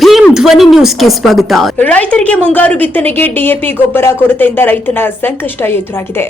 ಭೀಮ್ ಧ್ವನಿ ನ್ಯೂಸ್ಗೆ ಸ್ವಾಗತ. ರೈತರಿಗೆ ಮುಂಗಾರು ಬಿತ್ತನೆಗೆ ಡಿಎಪಿ ಗೊಬ್ಬರ ಕೊರತೆಯಿಂದ ರೈತನ ಸಂಕಷ್ಟ ಎದುರಾಗಿದೆ.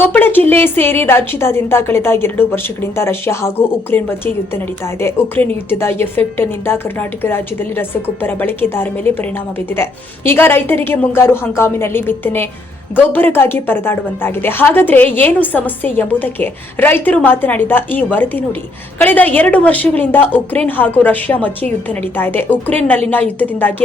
ಕೊಪ್ಪಳ ಜಿಲ್ಲೆ ಸೇರಿ ರಾಜ್ಯದಾದ್ಯಂತ ಕಳೆದ ಎರಡು ವರ್ಷಗಳಿಂದ ರಷ್ಯಾ ಹಾಗೂ ಉಕ್ರೇನ್ ಮಧ್ಯೆ ಯುದ್ಧ ನಡೀತಾ ಇದೆ. ಉಕ್ರೇನ್ ಯುದ್ಧದ ಎಫೆಕ್ಟ್ನಿಂದ ಕರ್ನಾಟಕ ರಾಜ್ಯದಲ್ಲಿ ರಸಗೊಬ್ಬರ ಬಳಕೆದಾರ ಮೇಲೆ ಪರಿಣಾಮ ಬಿದ್ದಿದೆ ಈಗ ರೈತರಿಗೆ ಮುಂಗಾರು ಹಂಗಾಮಿನಲ್ಲಿ ಬಿತ್ತನೆ ಗೊಬ್ಬರಕ್ಕಾಗಿ ಪರದಾಡುವಂತಾಗಿದೆ. ಹಾಗಾದ್ರೆ ಏನು ಸಮಸ್ಯೆ ಎಂಬುದಕ್ಕೆ ರೈತರು ಮಾತನಾಡಿದ ಈ ವರದಿ ನೋಡಿ. ಕಳೆದ ಎರಡು ವರ್ಷಗಳಿಂದ ಉಕ್ರೇನ್ ಹಾಗೂ ರಷ್ಯಾ ಮಧ್ಯೆ ಯುದ್ಧ ನಡೀತಾ ಇದೆ. ಉಕ್ರೇನ್ನಲ್ಲಿನ ಯುದ್ಧದಿಂದಾಗಿ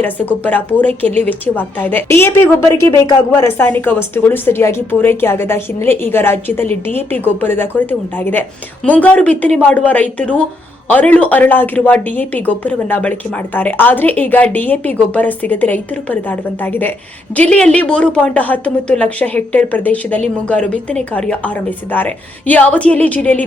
ರಸಗೊಬ್ಬರ ಪೂರೈಕೆಯಲ್ಲಿ ವ್ಯತ್ಯವಾಗ್ತಾ ಇದೆ. ಡಿಎಪಿ ಗೊಬ್ಬರಕ್ಕೆ ಬೇಕಾಗುವ ರಾಸಾಯನಿಕ ವಸ್ತುಗಳು ಸರಿಯಾಗಿ ಪೂರೈಕೆಯಾಗದ ಹಿನ್ನೆಲೆ ಈಗ ರಾಜ್ಯದಲ್ಲಿ ಡಿಎಪಿ ಗೊಬ್ಬರದ ಕೊರತೆ ಉಂಟಾಗಿದೆ. ಮುಂಗಾರು ಬಿತ್ತನೆ ಮಾಡುವ ರೈತರು ಅರಳು ಅರಳಾಗಿರುವ ಡಿಎಪಿ ಗೊಬ್ಬರವನ್ನ ಬಳಕೆ ಮಾಡುತ್ತಾರೆ ಆದರೆ ಈಗ ಡಿಎಪಿ ಗೊಬ್ಬರ ಸಿಗದೆ ರೈತರು ಪರದಾಡುವಂತಾಗಿದೆ. ಜಿಲ್ಲೆಯಲ್ಲಿ ಮೂರು ಪಾಯಿಂಟ್ ಹತ್ತೊಂಬತ್ತು ಲಕ್ಷ ಹೆಕ್ಟೇರ್ ಪ್ರದೇಶದಲ್ಲಿ ಮುಂಗಾರು ಬಿತ್ತನೆ ಕಾರ್ಯ ಆರಂಭಿಸಿದ್ದಾರೆ. ಈ ಅವಧಿಯಲ್ಲಿ ಜಿಲ್ಲೆಯಲ್ಲಿ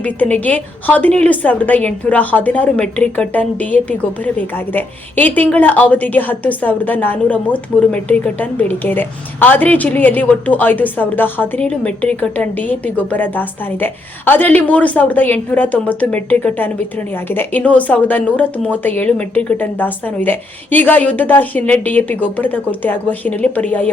ಬಿತ್ತನೆಗೆ ಹದಿನೇಳು ಸಾವಿರದ ಎಂಟುನೂರ ಹದಿನಾರು ಮೆಟ್ರಿಕ್ ಟನ್ ಡಿಎಪಿ ಗೊಬ್ಬರ ಬೇಕಾಗಿದೆ. ಈ ತಿಂಗಳ ಅವಧಿಗೆ ಹತ್ತು ಸಾವಿರದ ನಾನ್ನೂರ ಮೂವತ್ಮೂರು ಮೆಟ್ರಿಕ್ ಟನ್ ಬೇಡಿಕೆ ಇದೆ. ಆದರೆ ಜಿಲ್ಲೆಯಲ್ಲಿ ಒಟ್ಟು ಐದು ಸಾವಿರದ ಹದಿನೇಳು ಮೆಟ್ರಿಕ್ ಟನ್ ಡಿಎಪಿ ಗೊಬ್ಬರ ದಾಸ್ತಾನಿದೆ. ಅದರಲ್ಲಿ ಮೂರು ಸಾವಿರದ ಎಂಟುನೂರ ತೊಂಬತ್ತು ಮೆಟ್ರಿಕ್ ಟನ್ ವಿತರಣೆಯಾಗಿದೆ. ಇನ್ನು ಸಾವಿರದ ನೂರ ಮೂವತ್ತ ಏಳು ಮೆಟ್ರಿಕ್ ಟನ್ ದಾಸ್ತಾನು ಇದೆ. ಈಗ ಯುದ್ಧದ ಹಿನ್ನೆಲೆ ಡಿಎಪಿ ಗೊಬ್ಬರದ ಕೊರತೆಯಾಗುವ ಹಿನ್ನೆಲೆ ಪರ್ಯಾಯ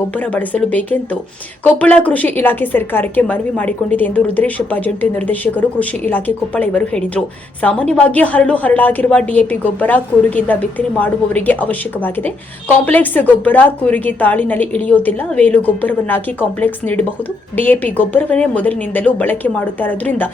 ಗೊಬ್ಬರ ಬಳಸಲು ಬೇಕೆಂದು ಕೊಪ್ಪಳ ಕೃಷಿ ಇಲಾಖೆ ಸರ್ಕಾರಕ್ಕೆ ಮನವಿ ಮಾಡಿಕೊಂಡಿದೆ ಎಂದು ರುದ್ರೇಶಪ್ಪ ಜಂಟಿ ನಿರ್ದೇಶಕರು ಕೃಷಿ ಇಲಾಖೆ ಕೊಪ್ಪಳ ಇವರು ಹೇಳಿದರು. ಸಾಮಾನ್ಯವಾಗಿ ಹರಳು ಹರಳಾಗಿರುವ ಡಿಎಪಿ ಗೊಬ್ಬರ ಕೂರುಗಿಂದ ಬಿತ್ತನೆ ಮಾಡುವವರಿಗೆ ಅವಶ್ಯಕವಾಗಿದೆ. ಕಾಂಪ್ಲೆಕ್ಸ್ ಗೊಬ್ಬರ ಕೂರಿಗೆ ತಾಳಿನಲ್ಲಿ ಇಳಿಯೋದಿಲ್ಲ. ವೇಲು ಗೊಬ್ಬರವನ್ನಾಗಿ ಕಾಂಪ್ಲೆಕ್ಸ್ ನೀಡಬಹುದು. ಡಿಎಪಿ ಗೊಬ್ಬರವನ್ನೇ ಮೊದಲಿನಿಂದಲೂ ಬಳಕೆ ಮಾಡುತ್ತಾ ಇರೋದ್ರಿಂದ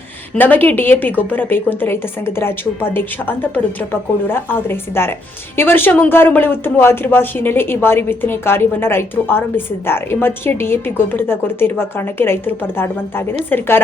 ನಮಗೆ ಡಿಎಪಿ ಗೊಬ್ಬರ ಬೇಕು ಅಂತ ರೈತ ಸಂಘದ ರಾಜ್ಯ ಉಪಾಧ್ಯಕ್ಷ ಅಂದಪ್ಪ ರುದ್ರಪ್ಪ ಕೋಳೂರ ಆಗ್ರಹಿಸಿದ್ದಾರೆ. ಈ ವರ್ಷ ಮುಂಗಾರು ಮಳೆ ಉತ್ತಮವಾಗಿರುವ ಹಿನ್ನೆಲೆ ಈ ಬಾರಿ ಬಿತ್ತನೆ ಕಾರ್ಯವನ್ನು ರೈತರು ಆರಂಭಿಸಿದ್ದಾರೆ. ಈ ಮಧ್ಯೆ ಡಿಎಪಿ ಗೊಬ್ಬರದ ಕೊರತೆ ಇರುವ ಕಾರಣಕ್ಕೆ ರೈತರು ಪರದಾಡುವಂತಾಗಿದೆ. ಸರ್ಕಾರ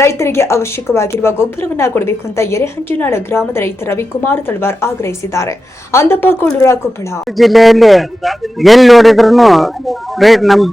ರೈತರಿಗೆ ಅವಶ್ಯಕವಾಗಿರುವ ಗೊಬ್ಬರವನ್ನ ಕೊಡಬೇಕು ಅಂತ ಎರೆಹಂಚಿನಾಳ ಗ್ರಾಮದ ರೈತ ರವಿಕುಮಾರ್ ತಳವಾರ್ ಆಗ್ರಹಿಸಿದ್ದಾರೆ. ಅಂದಪ್ಪ ಕೋಳೂರ ಕೊಪ್ಪಳ. ಜಿಲ್ಲೆಯಲ್ಲಿ ಎಲ್ಲಿ ನೋಡಿದ್ರು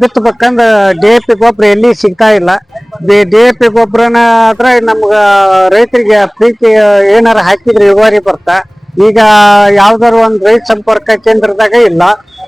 ಬಿತ್ತಬೇಕಂದ್ರೆ ಡಿ ಎ ಗೊಬ್ಬರ ಎಲ್ಲಿ ಸಿಗ್ತಾ ಇಲ್ಲ. ಡಿ ಎ ಪಿ ಗೊಬ್ಬರನ ಆದ್ರೆ ನಮ್ಗ ರೈತರಿಗೆ ಪ್ರೀತಿ ಏನಾರ ಹಾಕಿದ್ರೆ ಇಳುವರಿ ಬರ್ತಾ. ಈಗ ಯಾವ್ದಾರು ಒಂದ್ ರೈತ ಸಂಪರ್ಕ ಕೇಂದ್ರದಾಗ ಇಲ್ಲ.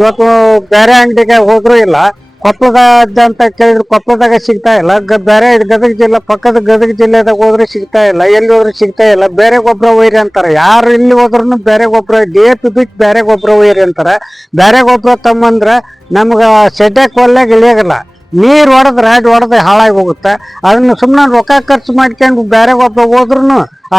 ಇವತ್ತು ಬೇರೆ ಅಂಗಡಿಗೆ ಹೋದ್ರು ಇಲ್ಲ. ಕೊಪ್ಪಳದ ಅಂತ ಕೇಳಿದ್ರು ಕೊಪ್ಪಳದಾಗ ಸಿಗ್ತಾ ಇಲ್ಲ. ಬೇರೆ ಗದಗ ಜಿಲ್ಲೆ, ಪಕ್ಕದ ಗದಗ ಜಿಲ್ಲೆದಾಗ ಹೋದ್ರೆ ಸಿಗ್ತಾ ಇಲ್ಲ. ಎಲ್ಲಿ ಹೋದ್ರೆ ಸಿಗ್ತಾ ಇಲ್ಲ. ಬೇರೆ ಗೊಬ್ಬರ ಒಯ್ರಿ ಅಂತಾರೆ. ಯಾರು ಇಲ್ಲಿ ಹೋದ್ರು ಬೇರೆ ಗೊಬ್ಬರ, ಡಿ ಎ ಪಿ ಬಿಟ್ಟು ಬೇರೆ ಗೊಬ್ಬರ ಒಯ್ರಿ ಅಂತಾರೆ. ಬೇರೆ ಗೊಬ್ಬರ ತಮ್ಮಂದ್ರೆ ನಮ್ಗೆ ಸೆಡ್ಯಾಕ್ ಒಲ್ಲಾಗ ಇಳಿಯಾಗಲ್ಲ. ನೀರ್ ಹೊಡೆದ್ರೆ ಅಡ್ ಹೊಡೆದ್ರೆ ಹಾಳಾಗಿ ಹೋಗುತ್ತೆ. ಅದನ್ನ ಸುಮ್ಮನೆ ರೊಕ್ಕ ಖರ್ಚು ಮಾಡ್ಕೊಂಡು ಬೇರೆ ಒಬ್ಬ ಹೋದ್ರೂ ಆ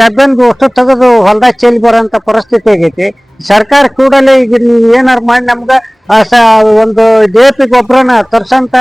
ಡಬ್ಬೆನ್ ಅಷ್ಟು ತೆಗೆದು ಹೊಲ್ದಾಗ ಚೆಲ್ಲಿ ಬರೋಂಥ ಪರಿಸ್ಥಿತಿ ಆಗೈತಿ. ಸರ್ಕಾರ ಕೂಡಲೇ ಈಗ ನೀವು ಏನಾರ ಮಾಡಿ ನಮ್ಗೆ ಒಂದು ಡಿ ಎ ಪಿ ಗೊಬ್ಬರನ ತರ್ಸಂತ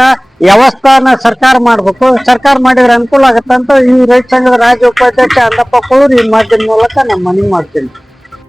ವ್ಯವಸ್ಥಾನ ಸರ್ಕಾರ ಮಾಡ್ಬೇಕು. ಸರ್ಕಾರ ಮಾಡಿದ್ರೆ ಅನುಕೂಲ ಆಗತ್ತಂತ ಈ ರೈತ ಸಂಘದ ರಾಜ್ಯ ಉಪಾಧ್ಯಕ್ಷ ಅಂದಪ್ಪ ಕೋಳೂರು ಈ ಮಾಧ್ಯಮ ಮೂಲಕ ನಾನು ಮನವಿ ಮಾಡ್ತೀನಿ.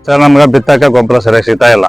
ಸರ್, ನಮ್ಗೆ ಬಿತ್ತಕ್ಕೆ ಗೊಬ್ಬರ ಸರಿಯಾಗಿ ಸಿಗ್ತಾ ಇಲ್ಲ.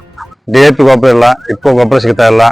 ಡಿ ಎ ಪಿ ಗೊಬ್ಬರ ಇಲ್ಲ ಇಪ್ಪು ಗೊಬ್ಬರ ಸಿಗ್ತಾ ಇಲ್ಲ.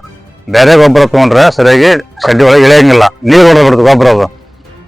ಬೇರೆ ಗೊಬ್ಬರ ತೊಗೊಂಡ್ರೆ ಸರಿಯಾಗಿ ಶೆಡ್ಡಿ ಒಳಗೆ ಇಳಿಯಂಗಿಲ್ಲ. ನೀರು ಹೊಡೆದು ಬಿಡುತ್ತೆ ಗೊಬ್ಬರ ಅದು.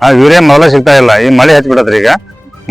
ಆ ಯೂರಿಯಾ ಮೊದಲ ಸಿಗ್ತಾ ಇಲ್ಲ. ಈ ಮಳೆ ಹಚ್ಚಿಬಿಡತ್ರಿ ಈಗ.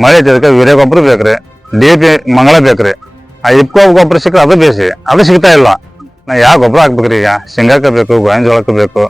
ಮಳೆ ಹಚ್ಚಿದಕ್ಕೆ ಯೂರಿಯಾ ಗೊಬ್ಬರ ಬೇಕ್ರಿ. ಡಿ ಪಿ ಮಂಗಳ ಬೇಕ್ರಿ. ಆ ಇಪ್ಕೋ ಗೊಬ್ಬರ ಸಿಕ್ಕರೆ ಅದು ಬೇಸಿ. ಅದು ಸಿಗ್ತಾ ಇಲ್ಲ. ನಾ ಯಾವ ಗೊಬ್ಬರ ಹಾಕ್ಬೇಕ್ರಿ ಈಗ? ಶೇಂಗಾಕ ಬೇಕು ಗೋವಿನ ಜೋಳಕ್ಕೆ ಬೇಕು.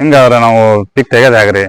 ಹಿಂಗಾದ್ರೆ ನಾವು ಪಿಕ್ ತೆಗೆದಾಗ್ರಿ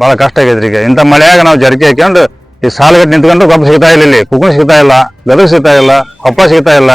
ಭಾಳ ಕಷ್ಟ ಆಗೈತ್ರಿ ಈಗ. ಇಂಥ ಮಳೆಯಾಗ ನಾವು ಜರ್ಕಿ ಹಾಕ್ಯಂಡು ಈ ಸಾಲಗಟ್ಟು ನಿಂತ್ಕೊಂಡು ಗೊಬ್ಬರ ಸಿಗ್ತಾ ಇಲ್ಲ ಇಲ್ಲಿ. ಕುಕ್ಕುಣ ಸಿಗ್ತಾ ಇಲ್ಲ. ಗದಗ ಸಿಗ್ತಾ ಇಲ್ಲ. ಕೊಪ್ಪ ಸಿಗ್ತಾ ಇಲ್ಲ.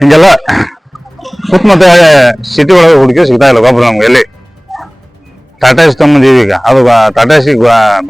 ಹಿಂಗೆಲ್ಲ ಸುತ್ತಮುತ್ತ ಸಿಟಿ ಒಳಗೆ ಹುಡುಗಿ ಸಿಗ್ತಾ ಇಲ್ಲ ಗೊಬ್ಬರ ನಮ್ಗೆ ಎಲ್ಲಿ? ಟಾಟಾ ಎಸ್ ತಗೊಂಬಂದೀವಿ ಈಗ. ಅದು ಟಾಟಾ ಎಸ್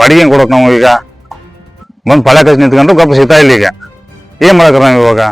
ಬಾಡಿಗೆ ಕೊಡೋಕೆ ನಾವು ಈಗ? ಬಂದು ಪಳೆ ಕಸಿ ನಿಂತ್ಕೊಂಡು ಗೊಬ್ಬರ ಸಿಗ್ತಾ ಇಲ್ಲ ಈಗ. ಏನು ಮಾಡಕ್ರ ನಾವು ಇವಾಗ?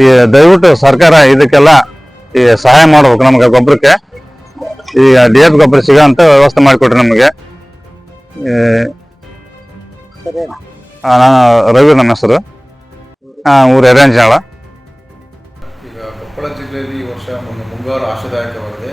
ಈ ದಯವಿಟ್ಟು ಸರ್ಕಾರ ಇದಕ್ಕೆಲ್ಲ ಈ ಸಹಾಯ ಮಾಡ್ಬೇಕು ನಮ್ಗೆ ಗೊಬ್ಬರಕ್ಕೆ. ಈ ಡಿ ಎಫ್ ಗೊಬ್ಬರ ಸಿಗೋ ಅಂತ ವ್ಯವಸ್ಥೆ ಮಾಡಿಕೊಟ್ರಿ ನಮಗೆ. ನಾನು ರವಿ ನಮ್ಮ ಹೆಸರು. ಊರು ಎರಂಜನಾಳ ಈಗ ಕೊಪ್ಪಳ ಜಿಲ್ಲೆಯಲ್ಲಿ ಈ ವರ್ಷ ಮುಂಗಾರು ಆಶಾದಾಯಕವಾಗಿದೆ.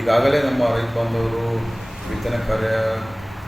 ಈಗಾಗಲೇ ನಮ್ಮ ರೈತ ಬಾಂಧವರು ಬಿತ್ತನೆ ಕಾರ್ಯ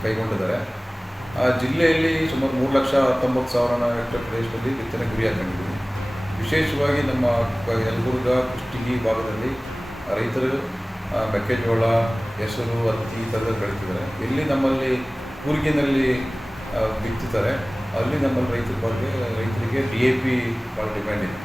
ಕೈಗೊಂಡಿದ್ದಾರೆ. ಆ ಜಿಲ್ಲೆಯಲ್ಲಿ ಸುಮಾರು ಮೂರು ಲಕ್ಷ ಹತ್ತೊಂಬತ್ತು ಸಾವಿರ ಹೆಕ್ಟೇರ್ ಪ್ರದೇಶದಲ್ಲಿ ಬಿತ್ತನೆ ಗುರಿ ಹಾಕೊಂಡಿದ್ದೀವಿ ವಿಶೇಷವಾಗಿ ನಮ್ಮ ಯಲಬುರ್ಗ ಕುಷ್ಟಗಿ ಭಾಗದಲ್ಲಿ ರೈತರು ಮೆಕ್ಕೆಜೋಳ ಹೆಸರು ಹತ್ತಿ ಈ ಥರದ ಬೆಳೀತಿದ್ದಾರೆ. ಇಲ್ಲಿ ನಮ್ಮಲ್ಲಿ ಕೂರ್ಗಿನಲ್ಲಿ ಆ, ಬಿತ್ತುತ್ತಾರೆ ಅಲ್ಲಿ ನಮ್ಮ ರೈತರ ಬಗ್ಗೆ, ರೈತರಿಗೆ ಡಿ ಎ ಪಿ ಭಾಳ ಡಿಮ್ಯಾಂಡ್ ಇದೆ.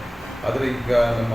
ಆದರೆ ಈಗ ನಮ್ಮ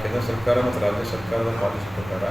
ಕೇಂದ್ರ ಸರ್ಕಾರ ಮತ್ತು ರಾಜ್ಯ ಸರ್ಕಾರದ ಪಾಲಿಸಿ ಪ್ರಕಾರ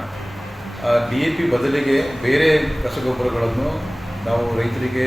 ಡಿ ಎ ಪಿ ಬದಲಿಗೆ ಬೇರೆ ರಸಗೊಬ್ಬರಗಳನ್ನು ನಾವು ರೈತರಿಗೆ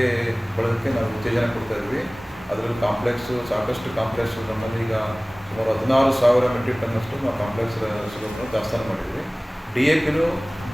ಬಳಸೋಕ್ಕೆ ನಾವು ಉತ್ತೇಜನ ಕೊಡ್ತಾ ಇದ್ವಿ. ಅದರಲ್ಲಿ ಕಾಂಪ್ಲೆಕ್ಸು ಸಾಕಷ್ಟು ಕಾಂಪ್ಲೆಕ್ಸ್ ನಮ್ಮಲ್ಲಿ ಈಗ ಸುಮಾರು ಹದಿನಾರು ಸಾವಿರ ಮೆಟ್ರಿಕ್ ಟನ್ನಷ್ಟು ನಾವು ಕಾಂಪ್ಲೆಕ್ಸ್ ರಸಗೊಬ್ಬರ ದಾಸ್ತಾನು ಮಾಡಿದ್ವಿ. ಡಿ ಎ ಪಿನು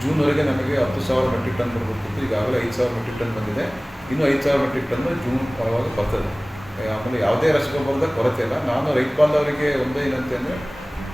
ಜೂನ್ವರೆಗೆ ನಮಗೆ ಹತ್ತು ಸಾವಿರ ಮೆಟ್ರಿಕ್ ಟನ್ ಬರಬೇಕಿತ್ತು. ಈಗಾಗಲೇ ಐದು ಸಾವಿರ ಮೆಟ್ರಿಕ್ ಟನ್ ಬಂದಿದೆ. ಇನ್ನೂ ಐದು ಸಾವಿರ ಮೆಟ್ರಿಕ್ ಟನ್ ಜೂನ್ ಪರವಾಗ ಬರ್ತದೆ. ಆಮೇಲೆ ಯಾವುದೇ ರಸಗೊಬ್ಬರದ ಕೊರತೆ ಇಲ್ಲ. ನಾನು ರೈತ ಬಾಂಧವರಿಗೆ ಒಂದು ಏನಂತೆ ಅಂದರೆ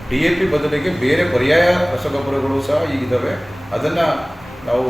ಡಿ ಎ ಪಿ ಬದಲಿಗೆ ಬೇರೆ ಪರ್ಯಾಯ ರಸಗೊಬ್ಬರಗಳು ಸಹ ಈಗ ಇದ್ದಾವೆ ಅದನ್ನು ನಾವು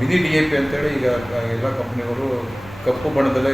ಮಿನಿ ಡಿ ಎ ಪಿ ಅಂತೇಳಿ ಈಗ ಎಲ್ಲ ಕಂಪ್ನಿಗಳು ಕಪ್ಪು ಬಣ್ಣದಲ್ಲೇ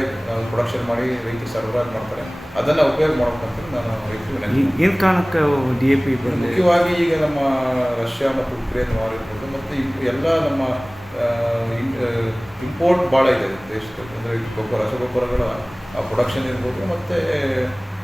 ಪ್ರೊಡಕ್ಷನ್ ಮಾಡಿ ರೈತರು ಸರಬರಾಜು ಮಾಡ್ತಾರೆ. ಅದನ್ನು ಉಪಯೋಗ ಮಾಡ್ಬೇಕಂತ ನಾನು ರೈತರು ಏನು ಕಾರಣಕ್ಕೆ ಡಿ ಎ ಪಿ ಮುಖ್ಯವಾಗಿ ಈಗ ನಮ್ಮ ರಷ್ಯಾ ಮತ್ತು ಉಕ್ರೇನ್ ವಾರ್ ಇರ್ಬೋದು ಮತ್ತು ಎಲ್ಲ ನಮ್ಮ ಇಂಪೋರ್ಟ್ ಭಾಳ ಇದೆ ದೇಶದಲ್ಲಿ. ಅಂದರೆ ಗೊಬ್ಬರ ರಸಗೊಬ್ಬರಗಳ ಪ್ರೊಡಕ್ಷನ್ ಇರ್ಬೋದು ಮತ್ತು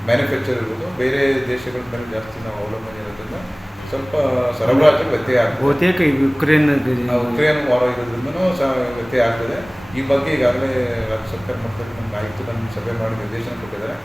ಮ್ಯಾನುಫ್ಯಾಕ್ಚರ್ ಇರ್ಬೋದು. ಬೇರೆ ದೇಶಗಳ ಮೇಲೆ ಜಾಸ್ತಿ ನಾವು ಅವಲಂಬನೆ ಇರೋದ್ರಿಂದ ಸ್ವಲ್ಪ ಸರಬರಾಜು ವ್ಯತ್ಯಯ ಆಗ್ತದೆ. ಬಹುತೇಕ ಯುಕ್ರೇನ್ ಆ ಉಕ್ರೇನ್ ವಾರ ಇರೋದ್ರಿಂದನೂ ಸಹ ವ್ಯತ್ಯಯ ಆಗ್ತದೆ. ಈ ಬಗ್ಗೆ ಈಗಾಗಲೇ ರಾಜ್ಯ ಸರ್ಕಾರ ಮಟ್ಟದಲ್ಲಿ ನಮ್ಮ ಆಯುಕ್ತ ನಮ್ಮ ಸಭೆ ಮಾಡಿ ನಿರ್ದೇಶನ ಕೊಟ್ಟಿದ್ದಾರೆ.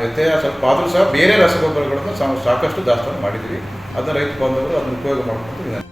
ವ್ಯತ್ಯಯ ಸ್ವಲ್ಪ ಆದರೂ ಸಹ ಬೇರೆ ರಸಗೊಬ್ಬರಗಳನ್ನು ಸಾಕಷ್ಟು ದಾಸ್ತಾನು ಮಾಡಿದ್ದೀವಿ. ಅದನ್ನು ರೈತ ಬಾಂಧವರು ಅದನ್ನು ಉಪಯೋಗ ಮಾಡ್ಕೊಂಡು